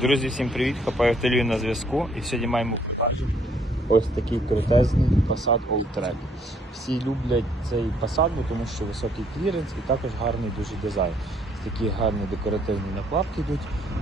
Друзі, всім привіт! Хапаю Телію на зв'язку. І сьогодні маємо ось такий крутезний Passat Alltrack. Всі люблять цей Passat, тому що високий кліренс і також гарний дуже дизайн. Такі гарні декоративні накладки йдуть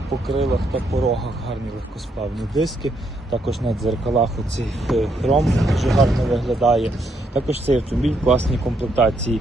по крилах та порогах, гарні легкосплавні диски. Також на дзеркалах е, хром дуже гарно виглядає. Також цей автомобіль в класній комплектації.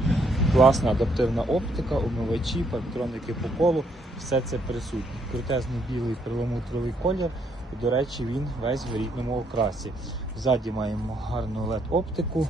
Класна адаптивна оптика, умивачі, парктроники по колу. Все це присутнє. Крутезний білий перламутровий колір. І, до речі, він весь в рідному окрасі. Ззаді маємо гарну LED оптику.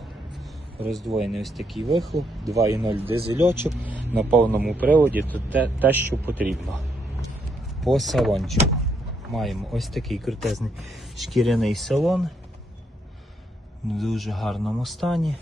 Роздвоєний ось такий вихлоп, 2.0 дизельочок на повному приводі, то те, те, що потрібно. По салончику маємо ось такий крутезний шкіряний салон в дуже гарному стані.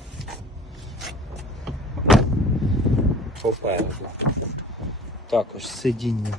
Попереду. Також сидіння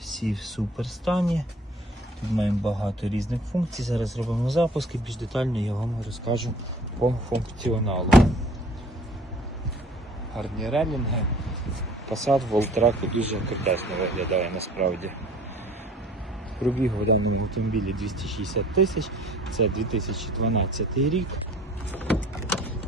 всі в супер стані. Тут маємо багато різних функцій. Зараз зробимо запуск і більш детально я вам розкажу по функціоналу. Гарні релінги. Passat в Alltrack дуже крутесно виглядає насправді. Пробіг в даному автомобілі 260 тисяч, це 2012 рік.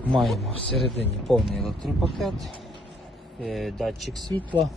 Маємо всередині повний електропакет, е, датчик світла,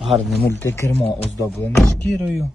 гарне мультикермо оздоблене шкірою,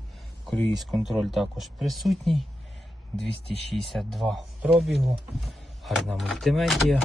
круїз контроль також присутній, 262 пробігу, гарна мультимедіа.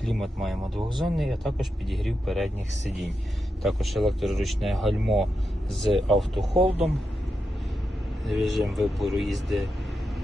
Клімат маємо двохзонний, а також підігрів передніх сидінь. Також електроручне гальмо з автохолдом, режим вибору їзди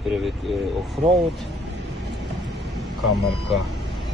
е, оффроуд, камерка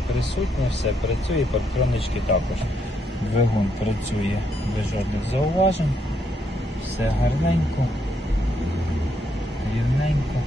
присутня, все працює, парктронички також. Двигун працює без жодних зауважень, все гарненько, рівненько.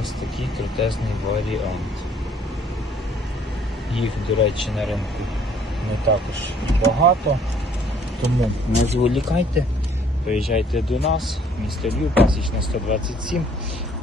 Ось такий крутезний варіант. Їх, до речі, на ринку не також багато, тому не зволікайте, приїжджайте до нас, місто Львів, Пасічна 127.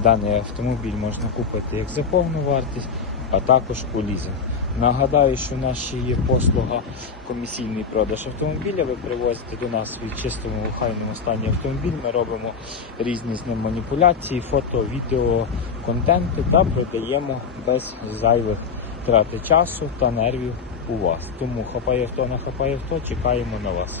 Даний автомобіль можна купити як за повну вартість, а також у лізинг. Нагадаю, що в нас ще є послуга комісійний продаж автомобіля. Ви привозите до нас в чистому хайному стані автомобіль. Ми робимо різні з ним маніпуляції, фото, відео, контенти та продаємо без зайвих трати часу та нервів у вас. Тому хапає авто, не хапає авто, чекаємо на вас.